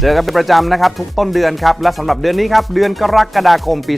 เจอกันเป็นประจำนะครับ ทุกต้นเดือนครับ และสำหรับเดือนนี้ครับ เดือนกรกฎาคมปี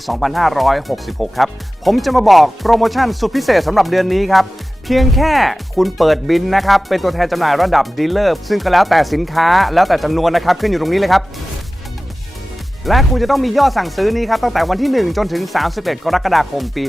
2566 ครับ ผมจะมาบอกโปรโมชั่นสุดพิเศษสำหรับเดือนนี้ครับ เพียงแค่คุณเปิดบินนะครับ เป็นตัวแทนจำหน่ายระดับดีลเลอร์ซึ่งก็แล้วแต่สินค้าแล้วแต่จำนวนนะครับขึ้นอยู่ตรงนี้เลยครับและคุณจะต้องมียอดสั่งซื้อนี้ครับตั้งแต่วันที่ 1 จนถึง 31 กรกฎาคมปี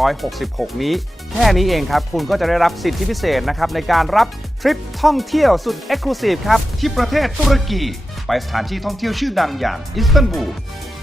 2566 นี้ แค่นี้เองครับ คุณก็จะได้รับสิทธิพิเศษนะครับในการรับทริปท่องเที่ยวสุด e x c l u s i v e ครับ ที่ประเทศตุรกี ไปสถานที่ท่องเที่ยวชื่อดังอย่างอิสตันบูล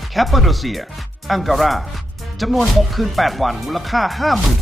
แคปปาโดเซีย อังการาจำนวน 6 คืน 8 วันมูลค่า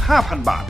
55,000 บาท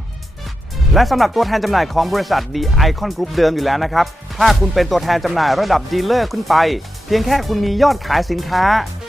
และสำหรับตัวแทนจำหน่ายของบริษัท The Icon Group เดิมอยู่แล้วนะครับ ถ้าคุณเป็นตัวแทนจำหน่ายระดับดีลเลอร์ขึ้นไป เพียงแค่คุณมียอดขายสินค้า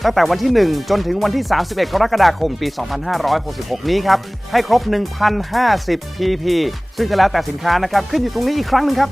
ตั้งแต่วันที่ 1 จนถึงวันที่ 31 กรกฎาคม ปี 2566 นี้ครับ ให้ครบ 1,050 pp ซึ่งก็แล้วแต่สินค้านะครับ ขึ้นอยู่ตรงนี้อีกครั้งหนึ่งครับ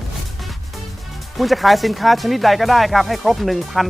คุณจะขายสินค้าชนิดใดก็ได้ครับ ให้ครบ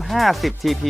1,050 TP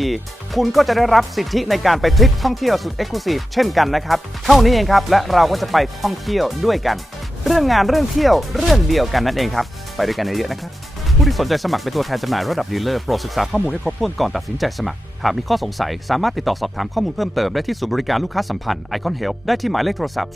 คุณก็จะได้รับสิทธิในการไปทริปท่องเที่ยวสุด Exclusive เช่นกันนะครับ เท่านี้เองครับ และเราก็จะไปท่องเที่ยวด้วยกัน เรื่องงานเรื่องเที่ยวเรื่องเดียวกันนั่นเองครับ ไปด้วยกันเยอะๆนะครับ ผู้ที่สนใจสมัครเป็นตัวแทนจำหน่ายระดับดีลเลอร์โปรดศึกษาข้อมูลให้ครบถ้วนก่อนตัดสินใจสมัคร หากมีข้อสงสัยสามารถติดต่อสอบถามข้อมูลเพิ่มเติมได้ที่ศูนย์บริการลูกค้าสัมพันธ์ Icon Help ได้ที่หมายเลขโทรศัพท์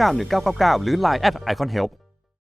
025991999 หรือ Line at Icon Help